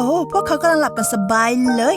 โอ้พวกเขากำลังหลับกันสบายเลย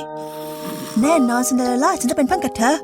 แน่นอนซินเดอเรลล่าฉันจะเป็นเพื่อนกับเธอ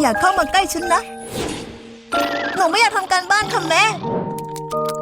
อย่าเข้ามาใกล้ฉันนะ หนูไม่อยากทำการบ้านค่ะแม่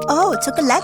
โอ้ช็อกโกแลต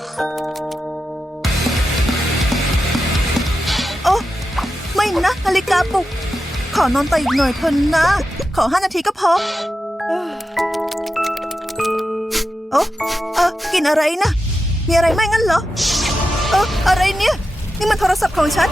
โอ้ไม่นะนาฬิกาปลุก ขอนอนต่ออีกหน่อยเถอะนะ ขอห้านาทีก็พอโอ้เออกินอะไรนะ มีอะไรไหมงั้นเหรอ เอออะไรเนี่ย นี่มันโทรศัพท์ของฉัน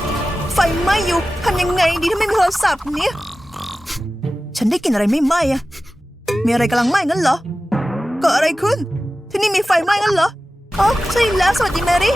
ไฟไหม้อยู่ทำยังไงดีถ้าไม่มีโทรศัพท์เนี่ย ฉันได้กลินอะไรไม่ไหม้อะมีอะไรกำลังไหม้งั้นเหรอ เกิดอะไรขึ้น ที่นี่มีไฟไหม้งั้นเหรออ๋อใช่แล้วสวัสดีแมรี่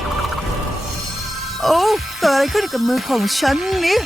โอ้เกิดอะไรขึ้นกับมือของฉันนี่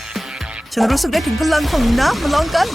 ฉันรู้สึกได้ถึงพลังของน้ำมาลองกัน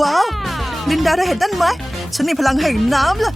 ว้าว ลินดาเธอเห็นต้นไหม ฉันมีพลังแห่งน้ำล่ะ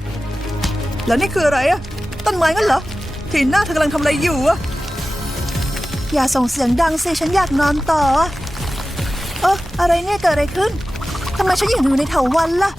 แล้วนี่คืออะไรอะต้นไม้งั้นเหรอทีน่าเธอกำลังทำอะไรอยู่อะอย่าส่งเสียงดังสิฉันอยากนอนต่อเอออะไรเนี่ยเกิดอะไรขึ้นทำไมฉันยังอยู่ในเถาวันล่ะ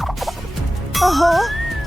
โอ้โห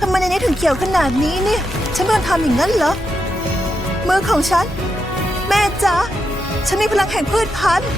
ทำไมในนี้ถึงเขียวขนาดนี้เนี่ย ฉันโดนทำอย่างนั้นเหรอมือของฉัน แม่จ๋าฉันมีพลังแห่งพืชพันธุ์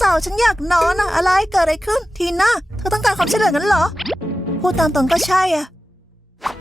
สาวๆฉันอยากนอนอะอะไรเกิดอะไรขึ้น ทีน่าเธอต้องการความช่วยเหลืองั้นเหรอ พูดตามตรงก็ใช่อะ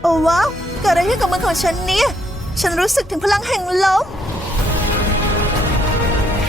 โอ้ว้าว เกิดอะไรขึ้นกับมือของฉันเนี่ย ฉันรู้สึกถึงพลังแห่งลม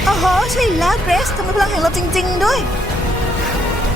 โอ้โหใช่แล้วเกรซทำเธอมีพลังแห่งลมจริง ๆ ด้วย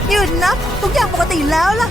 หยุดนะ ทุกอย่างปกติแล้วล่ะ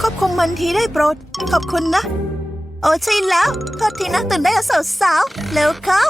ควบคุมมันทีได้โปรด ขอบคุณนะ โอ้ใช่แล้ว โทษทีนะตื่นได้แล้วสาวๆเร็วเข้า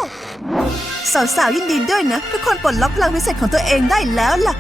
สาวๆยินดีด้วยนะ ทุกคนปลดล็อกพลังพิเศษของตัวเองได้แล้วล่ะ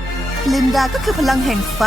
ลินดาก็คือพลังแห่งไฟ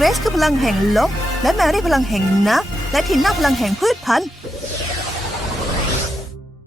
เกรซคือพลังแห่งลมและแมรี่พลังแห่งน้ำและทินน่าพลังแห่งพืชพันธุ์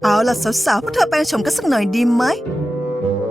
เอาล่ะสาวๆพวกเธอไปชมกันสักหน่อยดีไหม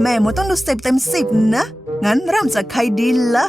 แม่หมดต้องดูสิบเต็มสิบนะ งั้นเริ่มจากใครดีละ่ะ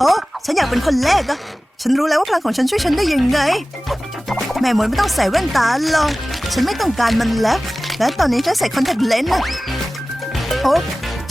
โอ้ฉันอยากเป็นคนแรกอะฉันรู้แล้วว่าพลังของฉันช่วยฉันได้ยังไง แม่หมดไม่ต้องใส่แว่นตาหรอกฉันไม่ต้องการมันแล้ว และตอนนี้ฉันใส่คอนแทคเลนส์นะโอ้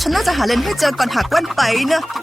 ฉันน่าจะหาเลนส์ให้เจอก่อนหักแว่นไปนะโ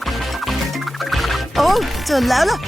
อ้เจอแล้วล่ะ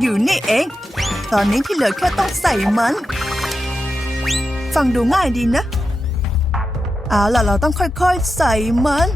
อยู่นี่เอง ตอนนี้ที่เหลือแค่ต้องใส่มัน ฟังดูง่ายดีนะ เอาล่ะเราต้องค่อยๆใส่มัน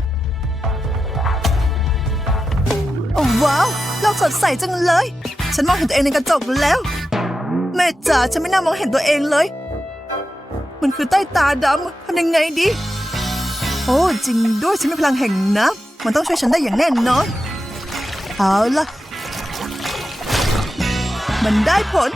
โอ้ว้าวโลกสดใสจังเลย ฉันมองเห็นตัวเองในกระจกแล้วแม่จ๋าฉันไม่น่ามองเห็นตัวเองเลย มันคือใต้ตาดำทำยังไงดี โอ้จริงด้วยฉันมีพลังแห่งน้ำมันต้องช่วยฉันได้อย่างแน่นอน เอาล่ะ มันได้ผล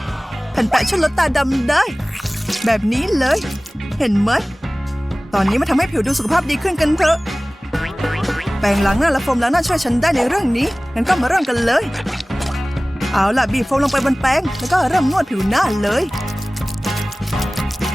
แผ่นแปะช่วยลดตาดำได้ แบบนี้เลย เห็นไหมตอนนี้มาทำให้ผิวดูสุขภาพดีขึ้นกันเถอะ แปรงล้างหน้าและโฟมล้างหน้าช่วยฉันได้ในเรื่องนี้ งั้นก็มาเริ่มกันเลย เอาล่ะบีบโฟมลงไปบนแป้งแล้วก็เริ่มนวดผิวหน้าเลย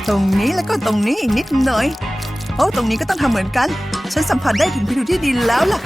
ตรงนี้แล้วก็ตรงนี้อีกนิดหน่อย โอ้ตรงนี้ก็ต้องทำเหมือนกัน ฉันสัมผัสได้ถึงผิวที่ดีแล้วล่ะ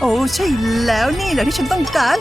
โอ้ใช่แล้วนี่แหละที่ฉันต้องการ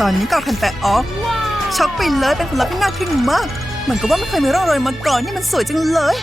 ตอนนี้ก็เอาแผ่นแปะออกช็อกไปเลยเป็นผลลัพธ์ที่น่าทึ่งมากเหมือนกับว่าไม่เคยมีร่องรอยมาก่อนนี่มันสวยจังเลย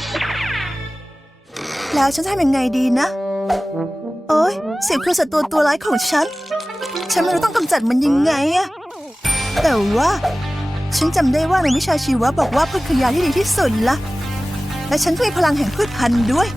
แล้วฉันจะทำยังไงดีนะ โอ้ยสิวคือศัตรูตัวร้ายของฉัน ฉันไม่รู้ต้องกำจัดมันยังไงอะแต่ว่าฉันจำได้ว่าในวิชาชีวะบอกว่าพืชคือยาที่ดีที่สุดละและฉันก็มีพลังแห่งพืชพันธุ์ด้วย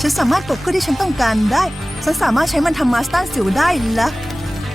ฉันสามารถปลูกพืชที่ฉันต้องการได้ ฉันสามารถใช้มันทำมาสต้านสิวได้ละ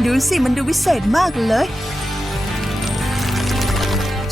ดูสิมันดูวิเศษมากเลย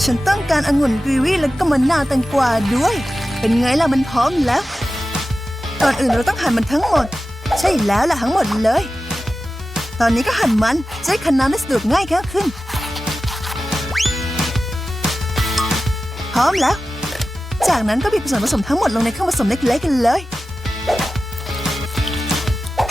ฉันต้องการองุ่นกีวีและก็มะนาวแตงกวาด้วย เป็นไงล่ะมันพร้อมแล้วก่อนอื่นเราต้องหั่นมันทั้งหมด ใช่แล้วล่ะทั้งหมดเลย ตอนนี้ก็หั่นมันจะได้คั้นน้ำได้สะดวกง่ายแค่ขึ้น พร้อมแล้ว จากนั้นก็บีบส่วนผสมทั้งหมดลงในเครื่องผสมเล็กๆกันเลย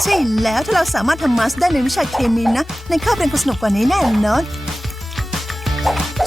ใช่แล้วถ้าเราสามารถทำมาสได้ในวิชาเคมีนะ ในคาบเรียนคงสนุกกว่านี้แน่นอน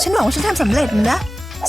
ฉันหวังว่าฉันทำสำเร็จนะ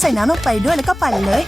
ใส่น้ำลงไปด้วยแล้วก็ปั่นเลย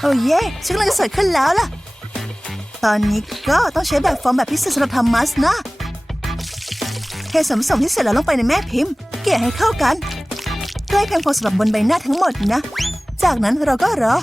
โอ้เย่ฉันกำลังจะสวยขึ้นแล้วล่ะ ตอนนี้ก็ต้องใช้แบบฟอร์มแบบพิเศษสำหรับทำมัสนะเทส่วนผสมที่เสร็จแล้วลงไปในแม่พิมพ์ เกลี่ยให้เข้ากันเพื่อให้เพียงพอสำหรับบนใบหน้าทั้งหมดนะ จากนั้นเราก็รอ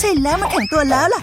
ใช่แล้วมันแข็งตัวแล้วล่ะ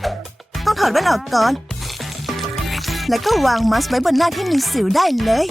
ต้องถอดแว่นออกก่อน แล้วก็วางมัสไว้บนหน้าที่มีสิวได้เลย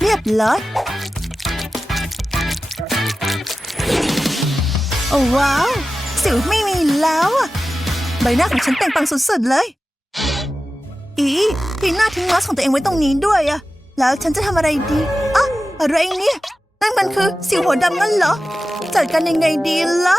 เรียบร้อย โอ้ว้าว สิวไม่มีแล้วอะใบหน้าของฉันเปล่งปลังสุดๆเลย อีทีหน้าทิ้งมาสของตัวเองไว้ตรงนี้ด้วยอะแล้วฉันจะทำอะไรดีอะอะไรเนี่ยนั่นมันคือสิวหัวดำงั้นเหรอ จัดการยังไงดีล่ะ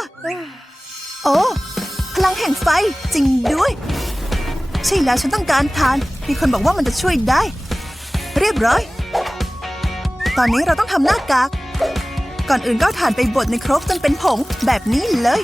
โอ้ ลังแห่งไฟจริงด้วย ใช่แล้วฉันต้องการทาน มีคนบอกว่ามันจะช่วยได้ เรียบร้อย ตอนนี้เราต้องทำหน้ากาก ก่อนอื่นก็เอาถ่านไปบดในครกจนเป็นผงแบบนี้เลย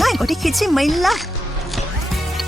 ง่ายกว่าที่คิดใช่ไหมล่ะ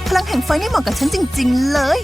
พลังแห่งไฟนี่เหมาะกับฉันจริง ๆ เลย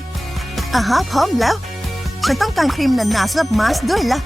อ่าฮะพร้อมแล้ว ฉันต้องการครีมหนาๆสำหรับมาสด้วยล่ะ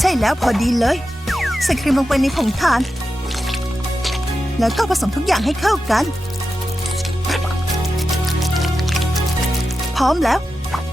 ใช่แล้วพอดีเลย ใส่ครีมลงไปในผงถ่าน แล้วก็ผสมทุกอย่างให้เข้ากัน พร้อมแล้ว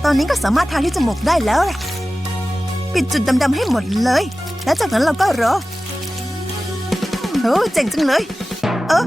ตอนนี้ก็สามารถทาที่จมูกได้แล้วล่ะปิดจุดดำๆให้หมดเลย แล้วจากนั้นเราก็รอโอ้เจ๋งจังเลย เออ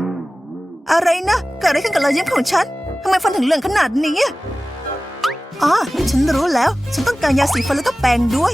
อะไรนะเกิดอะไรขึ้นกับรอยยิ้มของฉันทำไมฟันถึงเหลืองขนาดนี้อ๋อฉันรู้แล้ว ฉันต้องการยาสีฟันแล้วก็แปรงด้วย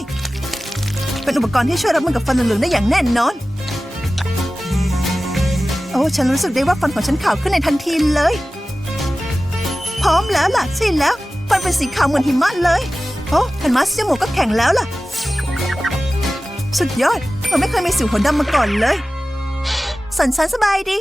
เป็นอุปกรณ์ที่ช่วยรับมือกับฟันเหลืองได้อย่างแน่นอน อ้ฉันรู้สึกได้ว่าฟันของฉันขาวขึ้นในทันทีเลย พร้อมแล้วล่ะใช่แล้ว ฟันเป็นสีขาวเหมือนหิมะเลย โอ้แผ่นมาสจมูกก็แข็งแล้วล่ะ สุดยอดเราไม่เคยมีสิวหัวดำมาก่อนเลย สันสันสบายดี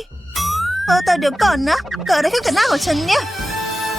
เออแต่เดี๋ยวก่อนนะ เกิดอะไรขึ้นกับหน้าของฉันเนี่ย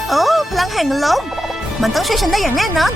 โอ้พลังแห่งลมมันต้องช่วยฉันได้อย่างแน่นอน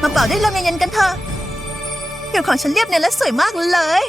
มาเป่าด้วยลมเย็นๆกันเถอะผิวของฉันเรียบเนียนและสวยมากเลย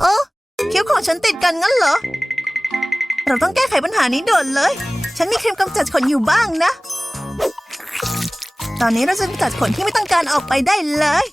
โอ้ คิ้วของฉันติดกันงั้นเหรอ เราต้องแก้ไขปัญหานี้ด่วนเลย ฉันมีครีมกำจัดขนอยู่บ้างนะ ตอนนี้เราจะกำจัดขนที่ไม่ต้องการออกไปได้เลย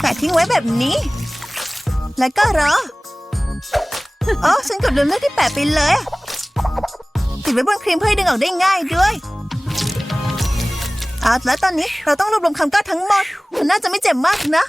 แปะทิ้งไว้แบบนี้ แล้วก็รออ๋อฉันกดลืมเลือกที่แปะไปเลย ติดไว้บนครีมเพื่อดึงออกได้ง่ายด้วยเอาและตอนนี้เราต้องรวบรวมคำกล้าทั้งหมด มันน่าจะไม่เจ็บมากนะ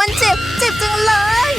มันเจ็บ เจ็บจังเลย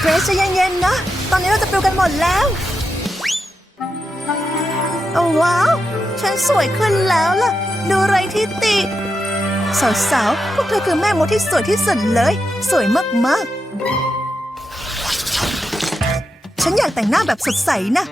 เกรซใจเย็นๆนะ ตอนนี้เราจะปลิวกันหมดแล้ว โอ้ว้าว ฉันสวยขึ้นแล้วล่ะ ดูไรที่ติดสาวๆ พวกเธอคือแม่มดที่สวยที่สุดเลย สวยมากๆ ฉันอยากแต่งหน้าแบบสดใสนะ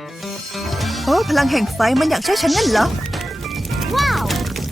โอ้พลังแห่งไฟมันอยากช่วยฉันนั่นเหรอ ว้าว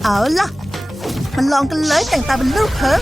เอาล่ะ มันลองกันเลยแต่งตาเป็นลูกเพิง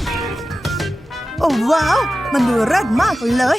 โอ้ว้าว มันดูเลิศมากเลย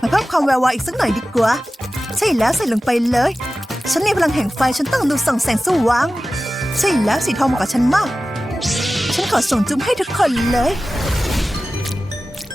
มาเพิ่มความแวววาวอีกสักหน่อยดีกว่า ใช่แล้วใส่ลงไปเลย ฉันมีพลังแห่งไฟฉันต้องดูส่องแสงสว่าง ใช่แล้วสีทองเหมาะกับฉันมาก ฉันขอส่งจุ๊บให้ทุกคนเลย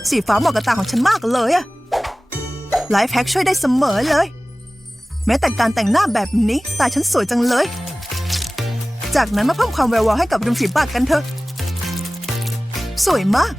สีฟ้าเหมาะกับตาของฉันมากเลยอะไลฟ์แพ็กช่วยได้เสมอเลย แม้แต่การแต่งหน้าแบบนี้ตาฉันสวยจังเลย จากนั้นมาเพิ่มความแวววาวให้กับริมฝีปากกันเถอะ สวยมาก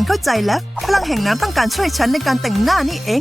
ฉันเข้าใจแล้ว พลังแห่งน้ำต้องการช่วยฉันในการแต่งหน้านี่เอง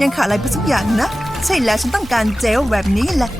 ยังขาดอะไรไปสักอย่างนะ ใช่แล้วฉันต้องการเจลแบบนี้แหละ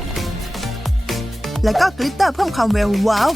แล้วก็กลิตเตอร์เพิ่มความแวววาว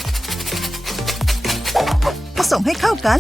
ผสมให้เข้ากัน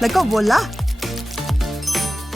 แล้วก็โวล่า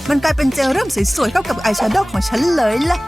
มันกลายเป็นเจลเริ่มสวยๆเข้ากับอายแชโดว์ของฉันเลยแหละ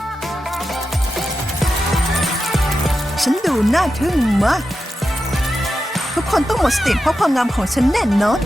ฉันดูน่าทึ่งมาก ทุกคนต้องหมดสติเพราะความงามของฉันแน่นอน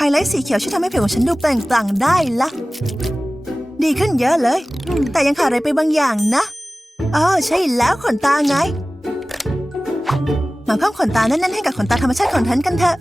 ไฮไลท์สีเขียวช่วยทำให้ผิวของฉันดูเปล่งปลั่งได้ละ ดีขึ้นเยอะเลย แต่ยังขาดอะไรไปบางอย่างนะอ๋อใช่แล้วขนตาไง มาเพิ่มขนตาแน่นๆให้กับขนตาธรรมชาติของฉันกันเถอะ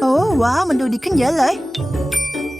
โอ้ว้าวมันดูดีขึ้นเยอะเลย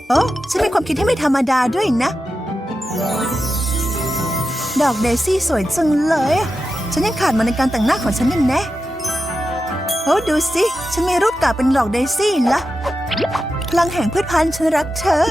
โอ้ฉันมีความคิดที่ไม่ธรรมดาด้วยนะ ดอกเดซี่สวยจังเลย ฉันยังขาดมันในการแต่งหน้าของฉันแน่แน่ๆ โอ้ดูสิ ฉันมีรูปกาเป็นดอกเดซี่ละพลังแห่งพืชพันธุ์ฉันรักเธอ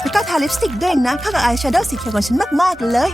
แล้วก็ทาลิปสติกด้วยนะ เข้ากับอายแชโดว์สีเขียวของฉันมาก ๆ เลย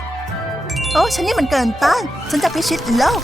โอ้ ฉันนี่มันเกินต้าน ฉันจะพิชิตโลก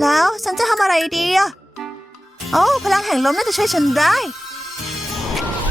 แล้วฉันจะทำอะไรดีอะโอ้พลังแห่งลมน่าจะช่วยฉันได้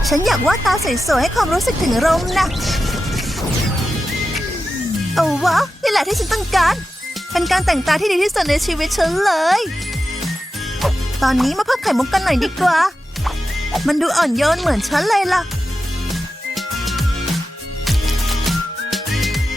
ฉันอยากวาดตาสวยๆให้ความรู้สึกถึงลมนะ โอ้ว้าวนี่แหละที่ฉันต้องการ เป็นการแต่งตาที่ดีที่สุดในชีวิตฉันเลย ตอนนี้มาพิ่มไข่มุกกันหน่อยดีกว่า มันดูอ่อนโยนเหมือนฉันเลยล่ะ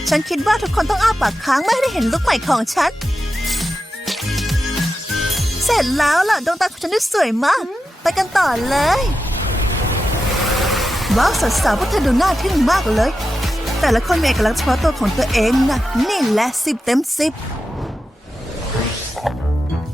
ฉันคิดว่าทุกคนต้องอ้าปากค้างไม่ได้เห็นลุคใหม่ของฉัน เสร็จแล้วล่ะดวงตาของฉันดูสวยมาก ไปกันต่อเลย ว้าวสาวๆพวกเธอดูน่าทึ่งมากเลย แต่ละคนมีเอกลักษณ์เฉพาะตัวของตัวเองนะนี่แหละสิบเต็มสิบ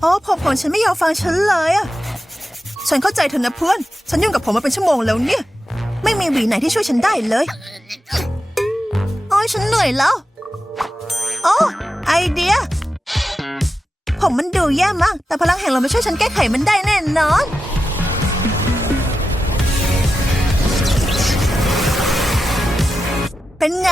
โอ้ผมของฉันไม่ยอมฟังฉันเลยอะฉันเข้าใจเธอนะเพื่อน ฉันยุ่งกับผมมาเป็นชั่วโมงแล้วเนี่ย ไม่มีหวีไหนที่ช่วยฉันได้เลยโอ้ยฉันเหนื่อยแล้วโอ้ไอเดีย ผมมันดูแย่มาก แต่พลังแห่งลมมาช่วยฉันแก้ไขมันได้แน่นอน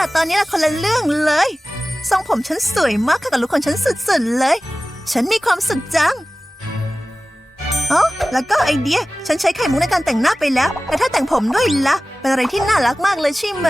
ล่ะตอนนี้ละคนละเรื่องเลยทรงผมฉันสวยมากค่ะกับลุคของฉันสุดๆเลย ฉันมีความสุขจังอ๋อแล้วก็ไอเดีย ฉันใช้ไข่มุกในการแต่งหน้าไปแล้ว แต่ถ้าแต่งผมด้วยละ่ะ เป็นอะไรที่น่ารักมากเลยใช่ไหม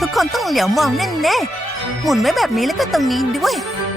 ทุกคนต้องเหลียวมองแน่ๆหมุนไว้แบบนี้แล้วก็ตรงนี้ด้วย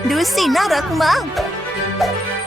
ดูสิน่ารักมาก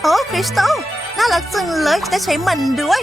โอ้คริสตัลน่ารักจังเลยจะใช้มันด้วย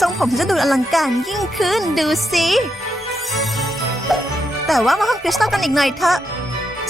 ทรงผมจะดูอลังการยิ่งขึ้นดูสิ แต่ว่ามาห้องคริสตัลกันอีกหน่อยเถอะ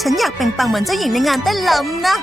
ฉันอยากเป็นปังเหมือนเจ้าหญิงในงานเต้นลำนะ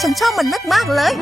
ฉันชอบมันมากๆเลย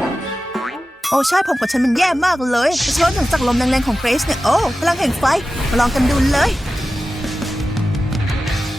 โอ้ใช่ผมของฉันมันแย่มากเลยเฉพาะหลังจากลมแรงๆของเกรซเนี่ยโอ้พลังแห่งไฟมาลองกันดูเลย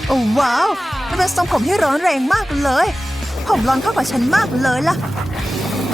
โอ้ว้าวมันเป็นทรงผมที่ร้อนแรงมากเลย ผมร้อนเข้ากับฉันมากเลยล่ะ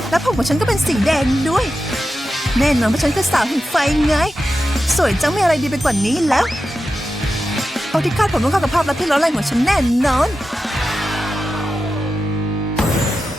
และผมของฉันก็เป็นสีแดงด้วย แน่นอนเพราะฉันคือสาวแห่งไฟไง สวยจังไม่อะไรดีไปกว่านี้แล้ว เอาที่คาดผมต้องเข้ากับภาพลักษณ์ที่ร้อนแรงของฉันแน่นอน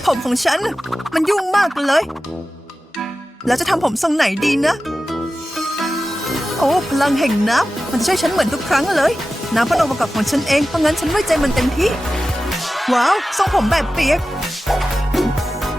ผมของฉัน มันยุ่งมากเลย แล้วจะทำผมทรงไหนดีนะ โอ้ พลังแห่งน้ำมันช่วยฉันเหมือนทุกครั้งเลย น้ำเป็นองค์ประกอบของฉันเอง เพราะงั้นฉันไว้ใจมันเต็มที่ ว้าว ทรงผมแบบเปียก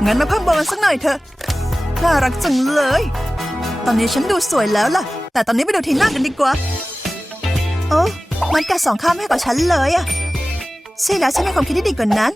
งั้นมาเพิ่มโบนัสสักหน่อยเถอะ น่ารักจังเลย ตอนนี้ฉันดูสวยแล้วล่ะ แต่ตอนนี้ไปดูทีหน้ากันดีกว่า โอ้ มันกัดสองข้ามให้กับฉันเลยอะใช่แล้วฉันมีความคิดที่ดีกว่านั้น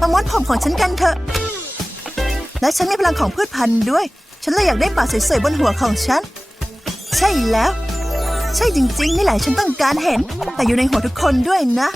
มาม้วนผมของฉันกันเถอะ และฉันมีพลังของพืชพันธุ์ด้วย ฉันเลยอยากได้ป่าสวยๆบนหัวของฉัน ใช่แล้ว ใช่จริงๆ นี่แหละฉันต้องการเห็น แต่อยู่ในหัวทุกคนด้วยนะ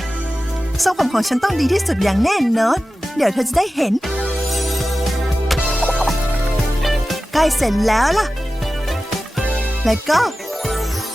ทรงผมของฉันต้องดีที่สุดอย่างแน่นอน เดี๋ยวเธอจะได้เห็น ใกล้เสร็จแล้วล่ะ แล้วก็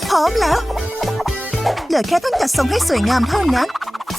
พร้อมแล้ว เหลือแค่ต้องจัดทรงให้สวยงามเท่านั้น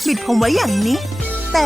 บิดผมไว้อย่างนี้ แต่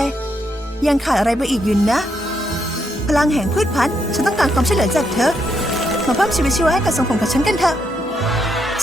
ยังขาดอะไรไปอีกอยู่นะ พลังแห่งพืชพันธุ์ฉันต้องการความช่วยเหลือจากเธอ มาเพิ่มชีวิตชีวาให้กับทรงผมของฉันกันเถอะ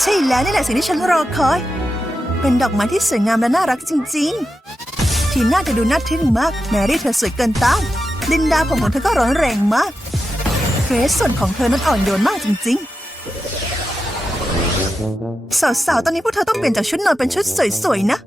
ใช่แล้วนี่แหละสิ่งที่ฉันรอคอย เป็นดอกไม้ที่สวยงามและน่ารักจริง ๆ ทีน่าจะดูน่าทึ่งมาก แมรี่เธอสวยเกินต้านลินดาผมของเธอก็ร้อนแรงมากเกรซส่วนของเธอนั้นอ่อนโยนมากจริง ๆ สาวๆ ตอนนี้พวกเธอต้องเปลี่ยนจากชุดนอนเป็นชุดสวยๆ นะ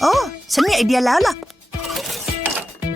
โอ้ ฉันมีไอเดียแล้วล่ะ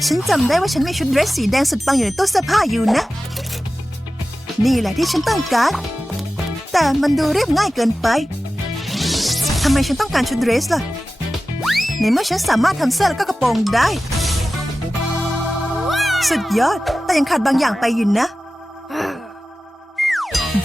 ฉันจำได้ว่าฉันมีชุดเดรสสีแดงสุดปังอยู่ในตู้เสื้อผ้าอยู่นะ นี่แหละที่ฉันต้องการ แต่มันดูเรียบง่ายเกินไป ทำไมฉันต้องการชุดเดรสล่ะ ในเมื่อฉันสามารถทำเสื้อแล้วก็กระโปรงได้ สุดยอด แต่ยังขาดบางอย่างไปอยู่นะจ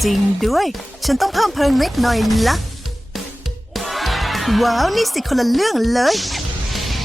ริงด้วย ฉันต้องเพิ่มเพลิงนิดหน่อยละว้าวนี่สิคนละเรื่องเลย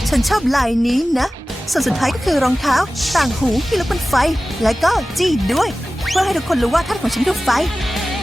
ฉันชอบลายนี้นะ ส่วนสุดท้ายก็คือรองเท้า ต่างหูที่ลุกเป็นไฟ และก็จี้ด้วย เพื่อให้ทุกคนรู้ว่าท่านของฉันคือไฟ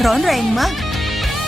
ร้อนแรงมาก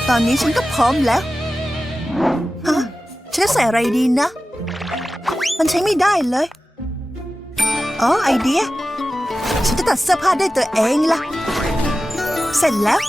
ตอนนี้ฉันก็พร้อมแล้วฮะฉันจะใส่อะไรดีนะ มันใช้ไม่ได้เลย อ๋อไอเดีย ฉันจะตัดเสื้อผ้าด้วยตัวเองล่ะ เสร็จแล้ว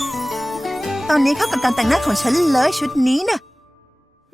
ตอนนี้เข้ากับการแต่งหน้าของฉันเลยชุดนี้น่ะ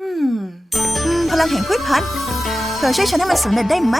อืมพลังแห่งพืชพันธุ์เธอช่วยฉันให้มันสำเร็จได้ไหม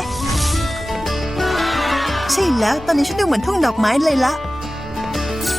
ใช่แล้ว ตอนนี้ฉันดูเหมือนทุ่งดอกไม้เลยละ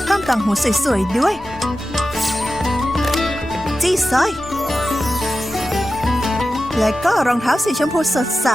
เพิ่มต่างหูสวยๆด้วย จี้สร้อย และก็รองเท้าสีชมพูสดใส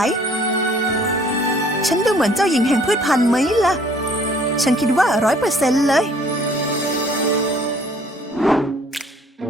ฉันดูเหมือนเจ้าหญิงแห่งพืชพันธุ์ไหมล่ะ ฉันคิดว่าร้อยเปอร์เซ็นต์เลย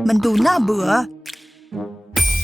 มันดูน่าเบื่อ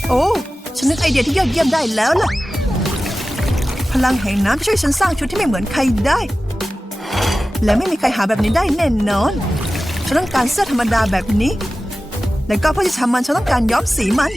โอ้ ฉันนึกไอเดียที่ยอดเยี่ยมได้แล้วล่ะ พลังแห่งน้ำช่วยฉันสร้างชุดที่ไม่เหมือนใครได้ และไม่มีใครหาแบบนี้ได้แน่นอน ฉันต้องการเสื้อธรรมดาแบบนี้ แล้วก็เพื่อจะทำมันฉันต้องการย้อมสีมัน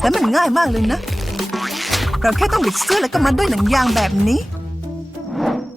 และมันง่ายมากเลยนะ เราแค่ต้องบิดเสื้อแล้วก็มัดด้วยหนังยางแบบนี้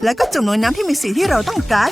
แล้วก็จุ่มลงน้ำที่มีสีที่เราต้องการ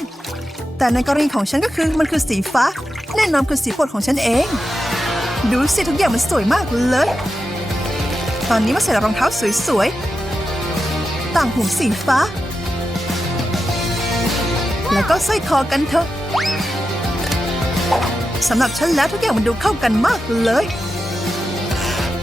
แต่ในกรณีของฉันก็คือมันคือสีฟ้า น่นอนคือสีโปรดของฉันเอง ดูสิทุกอย่างมันสวยมากเลย ตอนนี้มาใส่รองเท้าสวยๆ ต่างหูสีฟ้า แล้วก็สร้อยคอกันเถอะสำหรับฉันแล้วทุกอย่างมันดูเข้ากันมากเลย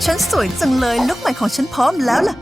ฉันสวยจังเลยลุคใหม่ของฉันพร้อมแล้วล่ะ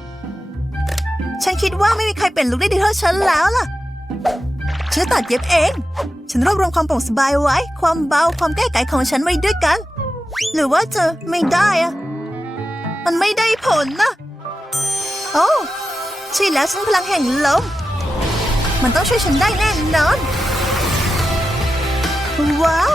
ฉันคิดว่าไม่มีใครเป็นลุคได้ดีเท่าฉันแล้วล่ะ ฉันตัดเย็บเอง ฉันรวบรวมความโปร่งสบายไว้ ความเบาความแก้ไขของฉันไว้ด้วยกัน หรือว่าจะไม่ได้อะมันไม่ได้ผลนะโอ้ใช่แล้วฉันพลังแห่งลมมันต้องช่วยฉันได้แน่นอน ว้าว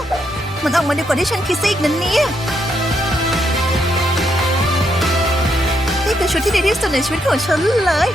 มันออกมาดีกว่าที่ฉันคิดซะอีกนะเนี่ยนี่คือชุดที่ดีที่สุดในชีวิตของฉันเลย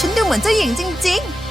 ฉันดูเหมือนเจ้าหญิงจริง ๆ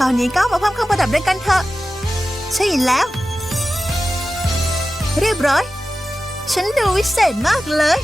ตอนนี้ก็มาเพิ่มเครื่องประดับด้วยกันเถอะ ใช่แล้ว เรียบร้อย ฉันดูวิเศษมากเลย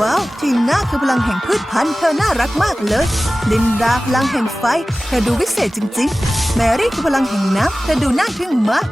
ว้าวทีน่าคือพลังแห่งพืชพันธุ์เธอน่ารักมากเลย ลินดาพลังแห่งไฟ เธอดูวิเศษจริงๆ แมรี่คือพลังแห่งน้ำเธอดูน่าทึ่งมาก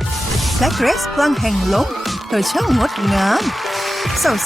และเกรซพลังแห่งลมเธอช่างงดงาม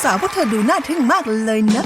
สาวๆพวกเธอดูน่าทึ่งมากเลยนะ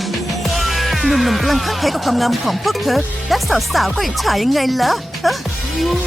หนุ่มๆกำลังข้างใครกับความงามของพวกเธอ และสาวๆก็อิจฉายังไงล่ะฮะ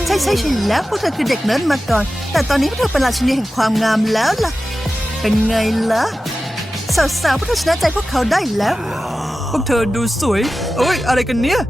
ใช่ใช่ใช่แล้วพวกเธอคือเด็กเนิร์ดมาก่อน แต่ตอนนี้พวกเธอเป็นราชินีแห่งความงามแล้วล่ะ เป็นไงล่ะสาวๆพวกเธอชนะใจพวกเขาได้แล้ว พวกเธอดูสวยโอ้ยอะไรกันเนี่ย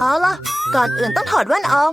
เอาล่ะ ก่อนอื่นต้องถอดแว่นออก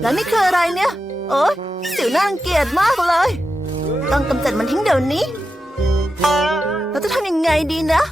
แล้วนี่คืออะไรเนี่ย โอ๊ยสิวน่ารังเกียจมากเลย ต้องกำจัดมันทิ้งเดี๋ยวนี้ เราจะทำยังไงดีนะ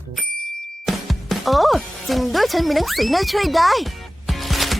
โอ้จริงด้วยฉันมีหนังสือน่าช่วยได้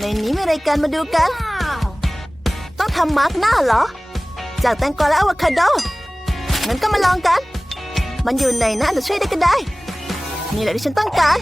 ในนี้มีรายการมาดูกัน ต้องทำมาร์กหน้าเหรอ จากแตงกวาและอะวคาโดงั้นก็มาลองกัน มันอยู่ในหนะจะช่วยได้ก็ได้ นี่แหละที่ฉันต้องการ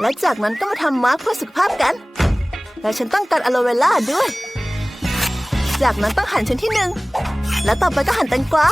และจากนั้นก็มาทำมาร์กเพื่อสุขภาพกัน และฉันต้องการอะโลเวล่าด้วย จากนั้นต้องหั่นชิ้นที่หนึ่ง และต่อไปก็หั่นแตงกวา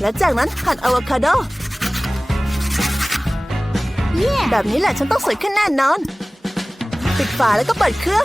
และจากนั้นหั่นอะโวคาโดแบบนี้แหละฉันต้องสวยขึ้นแน่นอน ปิดฝาแล้วก็เปิดเครื่อง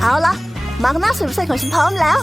เอาละมาร์กหน้าสวยใสของฉันพร้อมแล้ว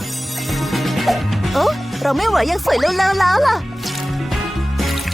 โอ้เราไม่ไหวยังสวยเร็วๆแล้วล่ะ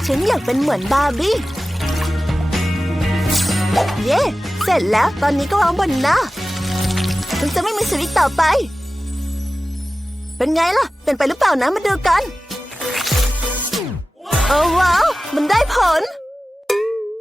ฉันอยากเป็นเหมือนบาร์บี้ เย่เสร็จแล้ว ตอนนี้ก็วางบนหน้า ฉันจะไม่มีสิวอีกต่อไป เป็นไงล่ะ เป็นไปหรือเปล่านะมาดูกัน โอ้ว้าว มันได้ผล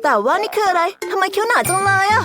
แต่ว่านี่คืออะไรทำไมคิ้วหนาจังเลยอะ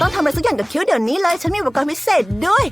ต้องทำอะไรสักอย่างกับคิ้วเดี๋ยวนี้เลย ฉันมีอุปกรณ์พิเศษด้วย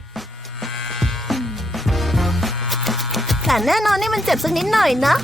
แต่แน่นอนนี่มันเจ็บสักนิดหน่อยนะ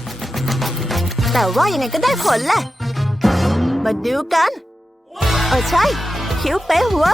แต่ว่ายังไงก็ได้ผลแหละ มาดูกัน เออใช่ คิ้วเป๊ะหัว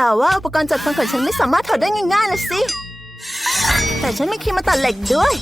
แต่ว่าอุปกรณ์จัดฟันของฉันไม่สามารถถอดได้ง่ายๆนะสิ แต่ฉันมีครีมมาตัดเหล็กด้วย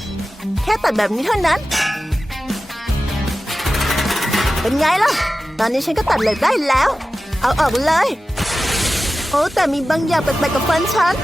แค่ตัดแบบนี้เท่านั้น เป็นไงล่ะ ตอนนี้ฉันก็ตัดเหล็กได้แล้ว เอาออกเลย โอ้แต่มีบางอย่างแปลกๆกับฟันฉัน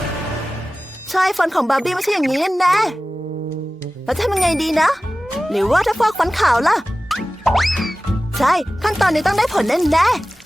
ใช่ฟันของบาร์บี้ไม่ใช่อย่างนี้แน่แล้วจะทำยังไงดีนะ หรือว่าถ้าฟอกฟันขาวล่ะ ใช่ขั้นตอนนี้ต้องได้ผลแน่แน่ๆ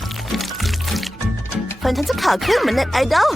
ฟันฉันจะขาวขึ้นเหมือนเน็ตไอดอล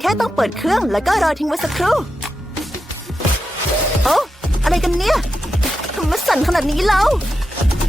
แค่ต้องเปิดเครื่องแล้วก็รอทิ้งไว้สักครู่ โอ้อะไรกันเนี่ยทำไมสั่นขนาดนี้แล้ว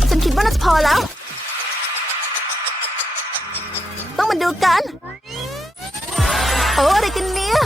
ฉันคิดว่าน่าจะพอแล้ว ต้องมาดูกัน โอ้อะไรกันเนี่ย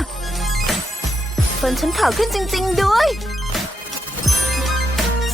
ฟันฉันขาวขึ้นจริง ๆ ด้วย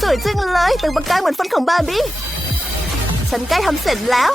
สวยจังเลยแต่งประกายเหมือนฟันของบาร์บี้ ฉันใกล้ทำเสร็จแล้ว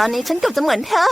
ตอนนี้ฉันเกือบจะเหมือนเธอ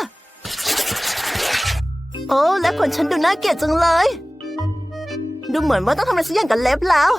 โอ้และขนฉันดูน่าเกลียดจังเลย ดูเหมือนว่าต้องทำอะไรสักอย่างกับเล็บแล้ว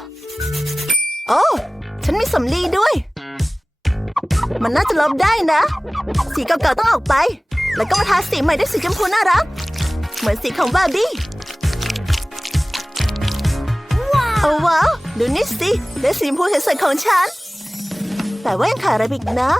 โอ้ฉันมีสำลีด้วย มันน่าจะลบได้นะ สีเก่าๆต้องออกไป แล้วก็มาทาสีใหม่ด้วยสีชมพูน่ารัก เหมือนสีของบาร์บี้ว้าวโอ้ว้าวดูนี่สิได้สีชมพูสวยๆของฉัน แต่ว่ายังขาดอะไรอีกนะ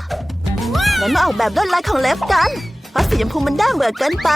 งั้นมาออกแบบลวดลายของเล็บกัน เพราะสีชมพูมันด้าเบื่อเกินไป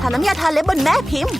ทาน้ำยาทาเล็บบนแม่พิมพ์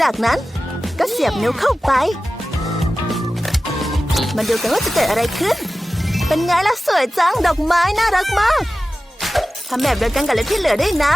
จากนั้นก็เสียบนิ้วเข้าไป มาดูกันว่าจะเกิดอะไรขึ้น เป็นไงล่ะสวยจังดอกไม้น่ารักมากทำแบบเดียวกันกับเล็บที่เหลือได้วยนะ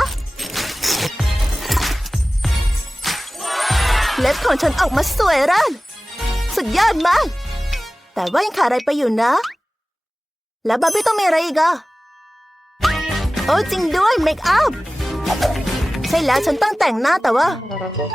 เล็บของฉันออกมาสวยร่านสุดยอดมาก แต่ว่ายังขาดอะไรไปอยู่นะ แล้วบาร์บี้ต้องมีอะไรอีกอะโอ้จริงด้วยเมคอัพใช่แล้วฉันต้องแต่งหน้าแต่ว่า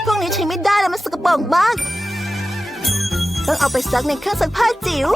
พวกนี้ใช้ไม่ได้แล้วมันสกปรกมาก ต้องเอาไปซักในเครื่องซักผ้าจิ๋ว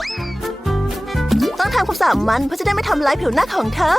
ต้องทำความสะอาดมันเพื่อจะได้ไม่ทำร้ายผิวหน้าของเธอ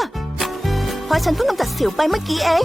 เพราะฉันเพิ่งกำจัดสิวไปเมื่อกี้เอง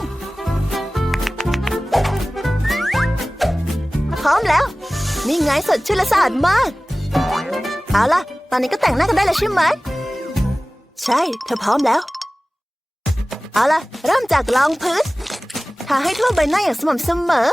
พร้อมแล้ว นี่ไงสดชื่นและสะอาดมาก เอาล่ะ ตอนนี้ก็แต่งหน้ากันได้แล้วใช่ไหม ใช่ เธอพร้อมแล้ว เอาล่ะ เริ่มจากรองพื้น ทาให้ทั่วใบหน้าอย่างสม่ำเสมอ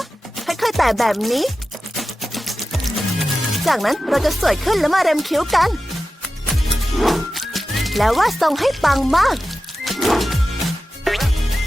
ค่อยๆแต่แบบนี้ จากนั้นเราจะสวยขึ้นแล้วมาเร็มคิ้วกัน แล้วว่าทรงให้ปังมาก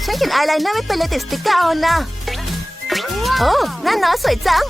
ฉันเขียนอายไลเนอร์ไม่เป็นเลยติดสติกเกอร์เอานะโอ้หน้าน้อสวยจัง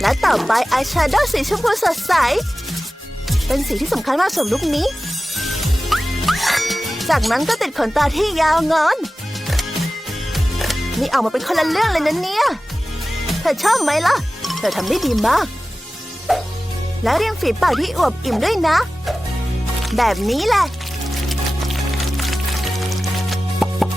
และต่อไปอายแชโดว์สีชมพูสดใส เป็นสีที่สำคัญมากสำหรับลุคนี้ จากนั้นก็ติดขนตาที่ยาวงอนนี่ออกมาเป็นคนละเรื่องเลยนะเนี่ย เธอชอบไหมล่ะ เธอทำได้ดีมาก และเรียงฝีปากที่อวบอิ่มด้วยนะ แบบนี้แหละ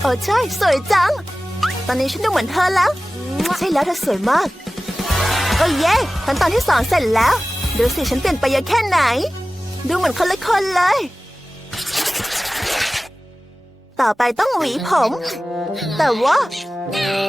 โอ้ใช่ สวยจัง ตอนนี้ฉันดูเหมือนเธอแล้ว ใช่แล้วเธอสวยมาก โอ้เย่ขั้นตอนที่สองเสร็จแล้ว ดูสิฉันเปลี่ยนไปเยอะแค่ไหน ดูเหมือนคนละคนเลย ต่อไปต้องหวีผม แต่ว่า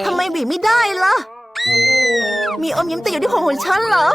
ทำไมหวีไม่ได้ล่ะ มีอมยิ้มติดอยู่ที่ผมของฉันเหรอ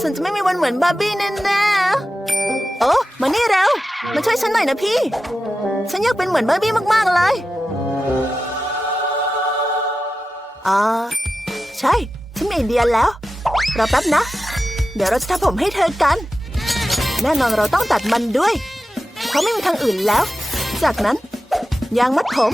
ฉันจะไม่มีวันเหมือนบาร์บี้แน่ๆโอ้มานี่เร็วมาช่วยฉันหน่อยนะพี่ ฉันอยากเป็นเหมือนบาร์บี้มากๆเลยอ่าใช่ ฉันมีไอเดียแล้ว รอแป๊บนะ เดี๋ยวเราจะทำผมให้เธอกัน แน่นอนเราต้องตัดมันด้วย เพราะไม่มีทางอื่นแล้ว จากนั้นยางมัดผม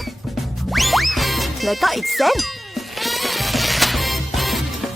แล้วก็อีกเส้น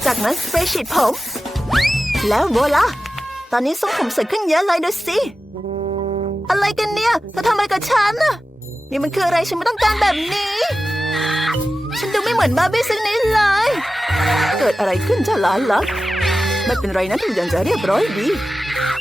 จากนั้นสเปรย์ฉีดผม แล้วโวลาตอนนี้ทรงผมสวยขึ้นเยอะเลยดูสิอะไรกันเนี่ยเธอทำอะไรกับฉันน่ะนี่มันคืออะไรฉันไม่ต้องการแบบนี้ ฉันดูไม่เหมือนบาร์บี้สักนิดเลย เกิดอะไรขึ้นเจ้าหลานเหรอไม่เป็นไรนะทุกอย่างจะเรียบร้อยดี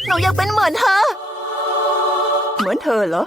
หนูอยากเป็นเหมือนเธอ เหมือนเธอเหรอ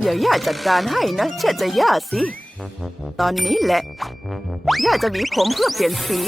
เดี๋ยวย่าจัดการให้นะ เชื่อใจย่าสิ ตอนนี้แหละ ย่าจะหวีผมเพื่อเปลี่ยนสี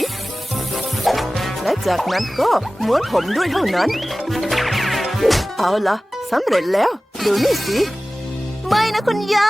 และจากนั้นก็ม้วนผมด้วยเท่านั้น เอาละสำเร็จแล้ว ดูนี่สิ ไม่นะคุณย่า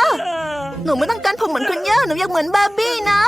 หนูไม่ต้องการผมเหมือนคุณย่าหนูอยากเหมือนบาร์บี้นะ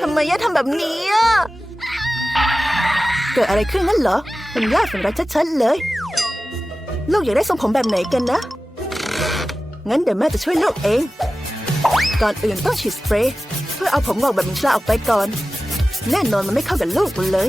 ทำไมย่าทำแบบนี้อะเกิดอะไรขึ้นนั่นเหรอคุณย่าฝันร้ายชัดๆเลย ลูกอยากได้ทรงผมแบบไหนกันนะ งั้นเดี๋ยวแม่จะช่วยลูกเอง ก่อนอื่นต้องฉีดสเปรย์เพื่อเอาผมงอกแบบมิชลาออกไปก่อน แน่นอนมันไม่เข้ากับลูกเลย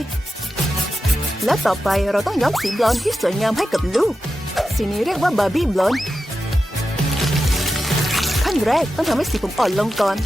และต่อไปเราต้องย้อมสีบลอนด์ที่สวยงามให้กับลูก สีนี้เรียกว่าบาร์บี้บลอนด์ขั้น แรกต้องทำให้สีผมอ่อนลงก่อน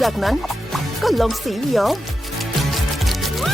จากนั้นก็ลงสีย้อม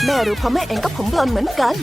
แม่รู้เพราะแม่เองก็ผมบลอนเหมือนกัน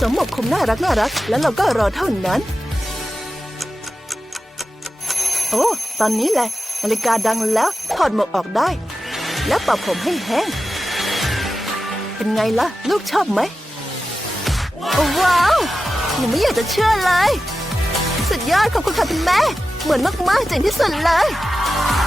สมหมวกคุมน่ารักน่ารัก แล้วเราก็รอเท่านั้น โอ้ ตอนนี้แหละนาฬิกาดังแล้วถอดหมวกออกได้ แล้วเป่าผมให้แห้ง เป็นไงล่ะ ลูกชอบไหม ว้าวหนูไม่อยากจะเชื่อเลย สุดยอดขอบคุณค่ะคุณแม่ เหมือนมากๆเจ๋งที่สุดเลย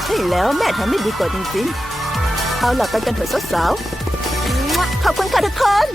ใช่แล้วแม่ทำไม่ดีกว่าจริงๆ เอาล่ะไปกันเถอะสาวๆขอบคุณค่ะทุกคน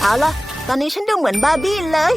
เอาล่ะ ตอนนี้ฉันดูเหมือนบาร์บี้เลย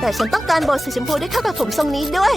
แต่ฉันต้องการโบสีชมพูที่เข้ากับผมทรงนี้ด้วย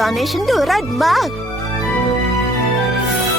ตอนนี้ฉันดูรัดมาก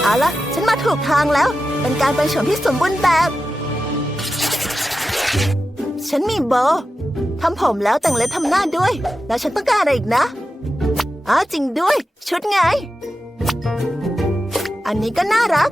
เอาล่ะ ฉันมาถูกทางแล้ว เป็นการไปชมที่สมบูรณ์แบบ ฉันมีโบทำผมแล้วแต่งเล็บทำหน้าด้วย แล้วฉันต้องการอะไรอีกนะอ๋อจริงด้วย ชุดไง อันนี้ก็น่ารัก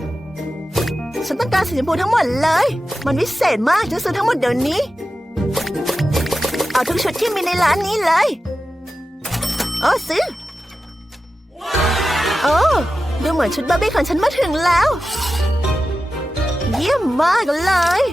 ฉันต้องการสีชมพูทั้งหมดเลย มันวิเศษมากจะซื้อทั้งหมดเดี๋ยวนี้ เอาทุกชุดที่มีในร้านนี้เลยโอ้ซื้อโอ้ดูเหมือนชุดบาร์บี้ของฉันมาถึงแล้ว เยี่ยมมากเลย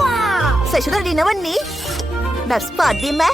ว้าวใส่ชุดอะไรดีนะวันนี้ แบบสปอร์ตดีไหม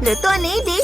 หรือตัวนี้ดี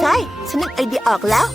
ใช่ ฉันนึกไอเดียออกแล้ว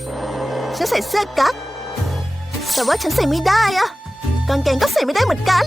ฉันใส่เสื้อกั๊กแต่ว่าฉันใส่ไม่ได้อะกางเกงก็ใส่ไม่ได้เหมือนกัน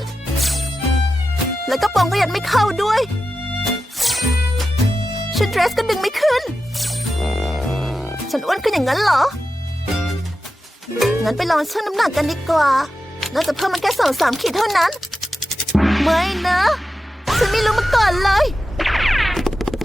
แล้วก็ปรงก็ยัดไม่เข้าด้วย ชุดเดรสก็ดึงไม่ขึ้น ฉันอ้วนขึ้นอย่างนั้นเหรอ งั้นไปลองชั่งน้ำหนักกันดีกว่า น่าจะเพิ่มมาแค่สองสามขีดเท่านั้น ไม่นะ ฉันไม่รู้มาก่อนเลย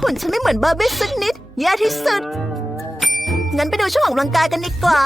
หุ่นฉันไม่เหมือนบาร์บี้สักนิด แย่ที่สุด งั้นไปดูช่วงออกกำลังกายกันดีกว่า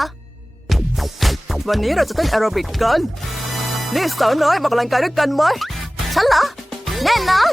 วันนี้เราจะเต้นแอโรบิกกัน นี่สาวน้อยมาออกกำลังกายด้วยกันไหม ฉันเหรอ แน่นอน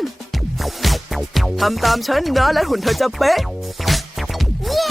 ทำตามฉันนะและหุ่นเธอจะเป๊ะ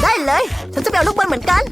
ได้เลย ฉันจะไปเอาลูกบอลเหมือนกัน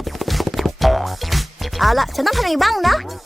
เอาละฉันต้องทำยังไงบ้างนะเอ้ย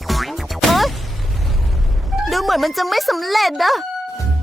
ดูเหมือนมันจะไม่สำเร็จนะ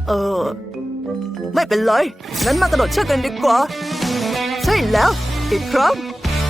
เออ ไม่เป็นไร งั้นมากระโดดเชือกกันดีกว่า ใช่แล้ว อีกครั้ง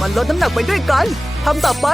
มันลดน้ำหนักไปด้วยกัน ทำต่อไป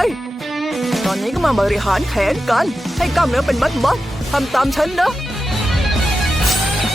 ตอนนี้ก็มาบริหารแขนกัน ให้กล้ามเนื้อเป็นมัดมัดทำตามฉันนะ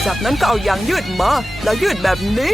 จากนั้นก็เอายางยืดมา แล้วยืดแบบนี้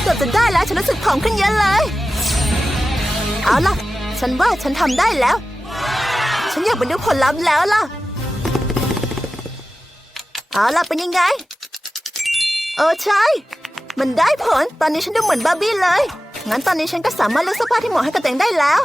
เกือบจะได้แล้วฉันรู้สึกผอมขึ้นเยอะเลย เอาล่ะ ฉันว่าฉันทำได้แล้ว ฉันอยากไปดูผลลัพธ์แล้วล่ะ เอาล่ะเป็นยังไง เออใช่ มันได้ผล ตอนนี้ฉันดูเหมือนบาร์บี้เลย งั้นตอนนี้ฉันก็สามารถเลือกเสื้อผ้าที่เหมาะให้กับตัวเองได้แล้ว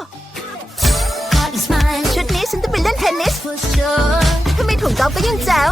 ชุดนี้ฉันจะไปเล่นเทนนิส ถ้ามีถุงกอล์ฟก็ยิ่งแจ๋ว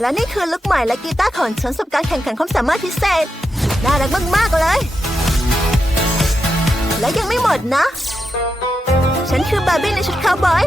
และนี่คือลุคใหม่และกีตาร์ของฉันสำหรับการแข่งขันความสามารถพิเศษ น่ารักมากๆเลย และยังไม่หมดนะ ฉันคือบาร์บี้ในชุดคาวบอย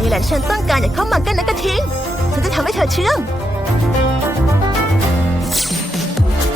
นี่แหละที่ฉันต้องการอย่าเข้ามากันนะกระทิงฉันจะทำให้เธอเชื่อง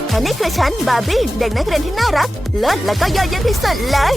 และนี่คือฉัน บาร์บี้ เด็กนักเรียนที่น่ารัก เลิศและก็ยอดเยี่ยมที่สุดเลย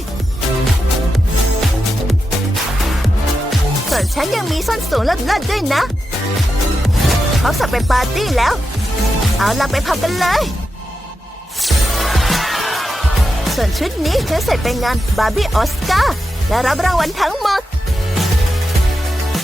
ส่วนฉันยังมีส้นสูงเลิศๆด้วยนะเขาสับไปปาร์ตี้แล้ว เอาล่ะไปพับกันเลย ส่วนชุดนี้ฉันใส่ไปงานบาร์บี้ออสการ์และรับรางวัลทั้งหมด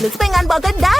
หรือจะไปงานบอกก็ได้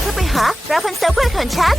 เพื่อไปหาราพันเซลเพื่อนของฉัน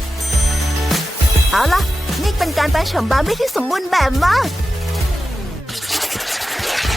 เอาล่ะ นี่เป็นการแปลงโฉมบาร์บี้ที่สมบูรณ์แบบมาก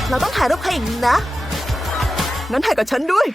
เราต้องถ่ายรูปใครอีกนะ งั้นถ่ายกับฉันด้วย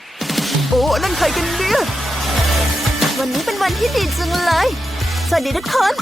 โอ้นั่นใครกันเนี่ยวันนี้เป็นวันที่ดีจังเลย สวัสดีทุกคน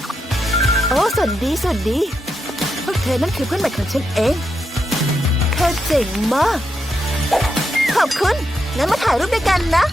โอ้สวัสดีสวัสดีพวกเธอนั่นคือเพื่อนใหม่ของฉันเอง เธอเจ๋งมาก ขอบคุณ งั้นมาถ่ายรูปด้วยกันนะ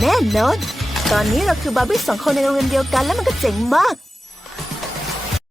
แน่นอน ตอนนี้เราคือบาร์บี้สองคนในโรงเรียนเดียวกันแล้วมันก็เจ๋งมาก